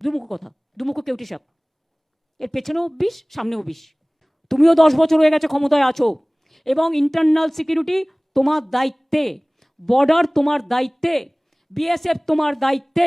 দুমুখো কথা, দুমুখো কেউটি সাপ। এর পেছনেও বিষ, সামনেও বিষ। তুমিও দশ বছর হয়ে গেছে ক্ষমতায় আছো এবং ইন্টারনাল সিকিউরিটি তোমার দায়িত্বে বর্ডার তোমার দায়িত্বে বিএসএফ তোমার দায়িত্বে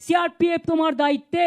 সিআরপিএফ তোমার দায়িত্বে।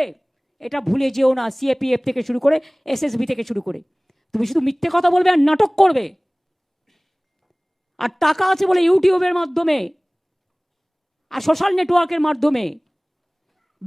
এটা ভুলে যেও না সিএপিএফ থেকে শুরু করে এসএসবি থেকে শুরু করে। তুমি শুধু মিথ্যে কথা বলবে আর নাটক করবে। আর টাকা আছে বলে ইউটিউবের মাধ্যমে, আর সোশ্যাল নেটওয়ার্কের মাধ্যমে।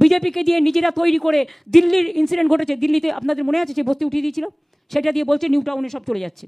বিজেপিকে দিয়ে নিজেরা তৈরি করে দিল্লির ইনসিডেন্ট ঘটেছে, দিল্লিতে আপনাদের মনে আছে যে বস্তি উঠিয়ে দিয়েছিল? সেটা দিয়ে বলছে নিউ টাউনে সব চলে যাচ্ছে।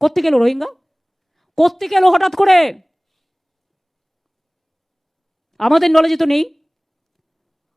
করতে গেল রোহিঙ্গা? করতে গেল হঠাৎ করে? আমাদের নলেজে তো নেই।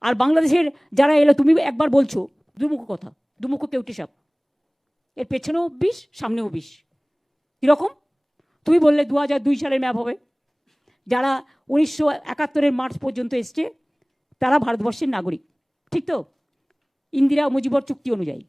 আর বাংলাদেশের যারা এলো, তুমি একবার বলছো, দুমুখো কথা, দুমুখো কেউটি সাপ এর পেছনেও বিষ, সামনেও বিষ। কীরকম? তুমি বললে দু হাজার দুই সালের ম্যাপ হবে। যারা উনিশশো একাত্তরের মার্চ পর্যন্ত এসছে তারা ভারতবর্ষের নাগরিক। ঠিক তো? ইন্দিরা মুজিবর চুক্তি অনুযায়ী।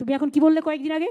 তুমি এখন কি বললে কয়েকদিন আগে?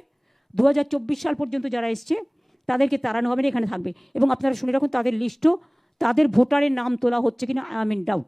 দু হাজার চব্বিশ সাল পর্যন্ত যারা এসছে, তাদেরকে তাড়ানো হবে না এখানে থাকবে। এবং আপনারা শুনে রাখুন, তাদের লিস্টও, তাদের ভোটারের নাম তোলা হচ্ছে কিনা আই মিন ডাউট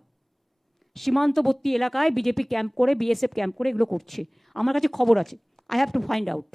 সীমান্তবর্তী এলাকায় বিজেপি ক্যাম্প করে বিএসএফ ক্যাম্প করে এগুলো করছে। আমার কাছে খবর আছে। I have to find out